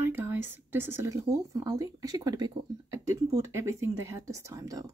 Hi guys, this is a little haul from Aldi, actually quite a big one. I didn't bought everything they had this time though.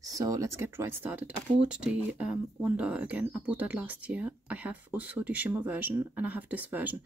So let's get right started. I bought the um, Wonder again, I bought that last year. I have also the Shimmer version and I have this version.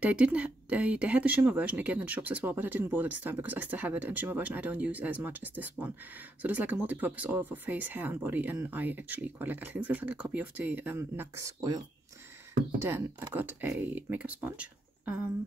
They didn't, they, they had the Shimmer version again in shops as well, but I didn't bought it this time because I still have it and Shimmer version I don't use as much as this one. So there's like a multi-purpose oil for face, hair and body and I actually quite like, I think it's like a copy of the um, Nuxe oil. Then I got a makeup sponge. Um,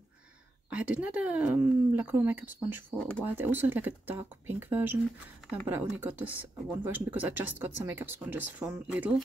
I didn't have a um, Lacura makeup sponge for a while. They also had like a dark pink version, um, but I only got this one version because I just got some makeup sponges from Lidl,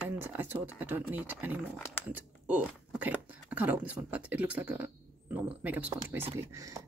and I thought I don't need any more. And oh, okay, I can't open this one, but it looks like a normal makeup sponge basically.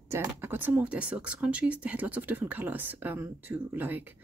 Then I got some of their silk scrunchies. They had lots of different colors um, to like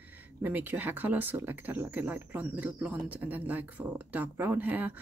mimic your hair color so like that like a light blonde middle blonde and then like for dark brown hair.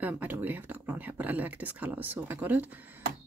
Um, i don't really have dark brown hair but i like this color so i got it.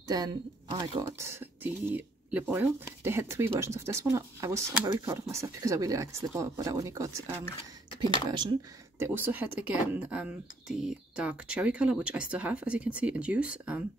Then i got the lip oil. They had three versions of this one. I was I'm very proud of myself because i really like this lip oil but i only got um, the pink version. They also had again um, the dark cherry color which i still have as you can see and use. Um,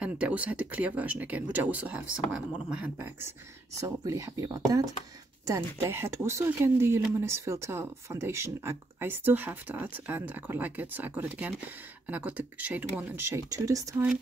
and they also had the clear version again which i also have somewhere in one of my handbags. So really happy about that then they had also again the luminous filter foundation. I, I still have that and i quite like it so i got it again. And i got the shade 1 and shade 2 this time.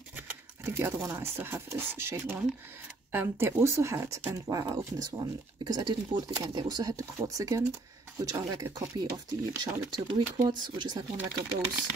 I think the other one i still have is shade 1 um, they also had and why i opened this one because i didn't bought it again they also had the quartz again which are like a copy of the charlotte tilbury quartz which is like one like a rose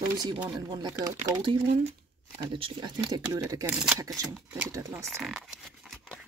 rosy one and one like a goldy one. I literally i think they glued it again in the packaging. They did that last time.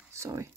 Sorry.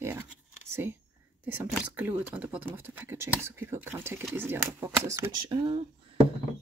Yeah see? They sometimes glue it on the bottom of the packaging so people can't take it easily out of boxes which uh,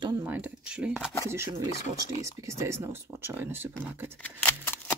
don't mind actually because you shouldn't really swatch these because there is no swatcher in a supermarket.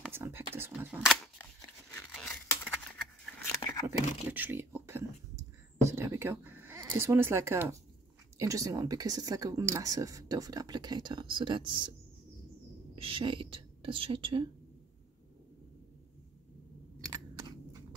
Let's unpack this one as well. Ripping it literally open. So there we go. This one is like a interesting one because it's like a massive doe foot applicator. So that's shade. That's shade two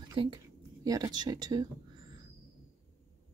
I think. Yeah, that's shade two.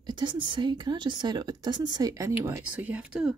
It doesn't say, can I just say that? It doesn't say anyway, so you have to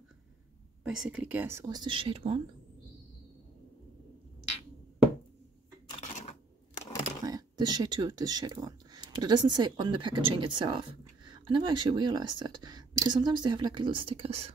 basically guess. Or is this shade one? Oh yeah, this shade two, this shade one. But it doesn't say on the packaging itself. I never actually realized that because sometimes they have like little stickers.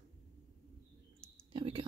There we go.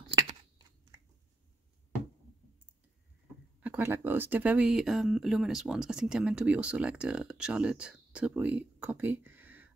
Quite like those. They're very um, luminous ones. I think they're meant to be also like the Charlotte Tilbury copy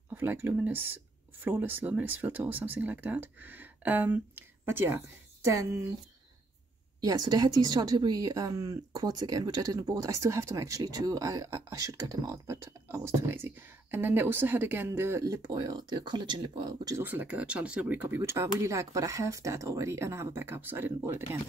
of like luminous, flawless luminous filter or something like that. Um, but yeah, then yeah, so they had these Charlotte Tilbury um, quartz again, which I didn't bought. I still have them actually too. I, I, I should get them out, but I was too lazy. And then they also had again the lip oil, the collagen lip oil, which is also like a Charlotte Tilbury copy, which I really like, but I have that already and I have a backup, so I didn't bought it again.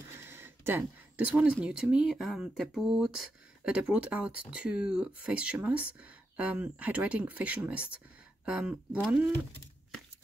Then this one is new to me. Um, they bought uh, they brought out two face shimmers, um, hydrating facial mist. Um, one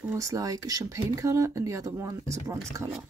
was like champagne color, and the other one is a bronze color.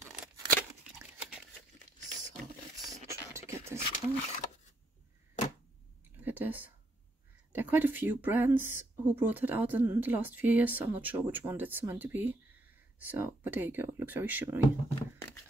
So let's try to get this off. Look at this. There are quite a few brands who brought it out in the last few years. So I'm not sure which one that's meant to be. So, but there you go. It looks very shimmery.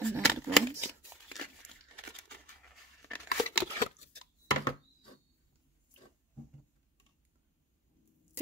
And then the bronze.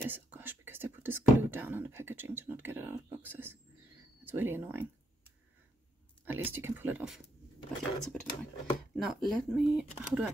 This. Oh gosh, because they put this glue down on the packaging to not get it out of boxes. It's really annoying. At least you can pull it off. But yeah, it's a bit annoying. Now let me how do I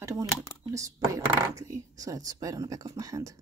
I don't want to want to spray it badly, so let's spray it on the back of my hand.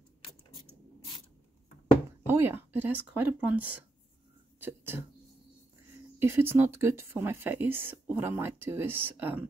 Oh yeah, it has quite a bronze to it. If it's not good for my face, what I might do is um,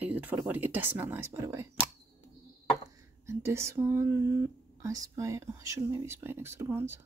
I use it for the body. It does smell nice, by the way. And this one, I spray. Oh, I should maybe spray next to the bronze.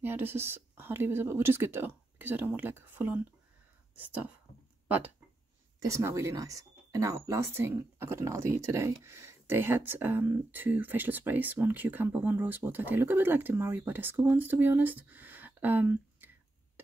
Yeah, this is hardly visible, which is good though, because I don't want like full-on stuff. But they smell really nice. And now, last thing I got an Aldi today. They had um, two facial sprays, one cucumber, one rose water. They look a bit like the Mario Badescu ones, to be honest. Um,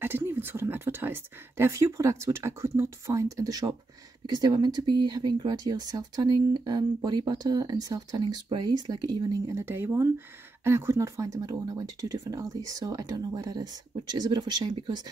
I didn't even saw them advertised. There are a few products which I could not find in the shop because they were meant to be having gradual self-tanning um, body butter and self-tanning sprays, like evening and a day one, and I could not find them at all. And I went to two different Aldi's, so I don't know where that is, which is a bit of a shame because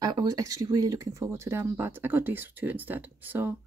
I, I was actually really looking forward to them, but I got these two instead. So,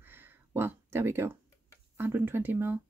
well, there we go. 120 mil.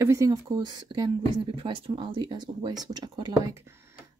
Everything, of course, again, reasonably priced from Aldi as always, which I quite like.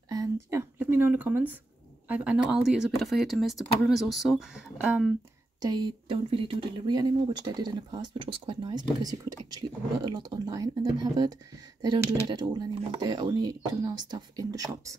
And yeah, let me know in the comments. I, I know Aldi is a bit of a hit and miss. The problem is also um, they don't really do delivery anymore, which they did in the past, which was quite nice because you could actually order a lot online and then have it. They don't do that at all anymore. They only do now stuff in the shops.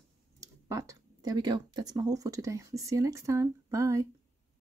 But there we go. That's my haul for today. See you next time. Bye.